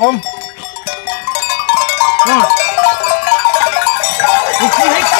ผมอ่ะอีกทีอีกทีอีกที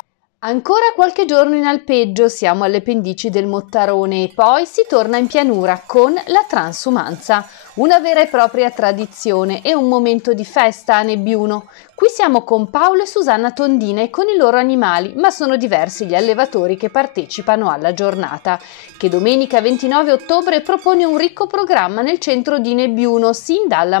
Ancora qualche giorno in alpeggio, siamo alle pendici del Mottarone e poi si torna in pianura con la transumanza, una vera e propria tradizione e un momento di festa a Nebbiuno. Qui siamo con Paolo e Susanna Tondina e con i loro animali, ma sono diversi gli allevatori che partecipano alla giornata, che domenica 29 ottobre propone un ricco programma nel centro di Nebbiuno sin dalla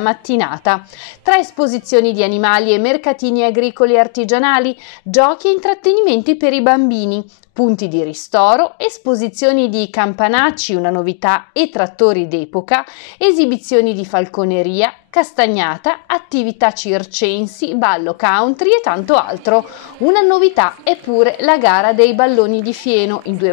mattinata. Tra esposizioni di animali e mercatini agricoli e artigianali, giochi e intrattenimenti per i bambini, punti di ristoro, esposizioni di campanacci, una novità, e trattori d'epoca, esibizioni di falconeria, castagnata, attività circensi, ballo country e tanto altro. Una novità è pure la gara dei balloni di fieno in due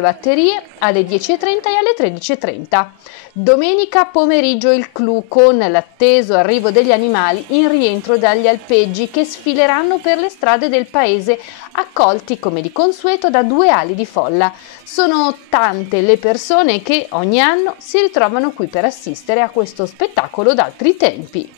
batterie alle 10.30 e alle 13.30. Domenica pomeriggio il clou con l'atteso arrivo degli animali in rientro dagli alpeggi che sfileranno per le strade del paese accolti come di consueto da due ali di folla. Sono tante le persone che ogni anno si ritrovano qui per assistere a questo spettacolo d'altri tempi.